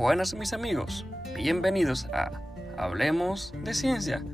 Buenas mis amigos, bienvenidos a Hablemos de Ciencia,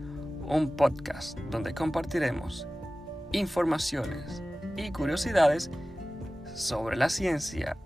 un podcast donde compartiremos informaciones y curiosidades sobre la ciencia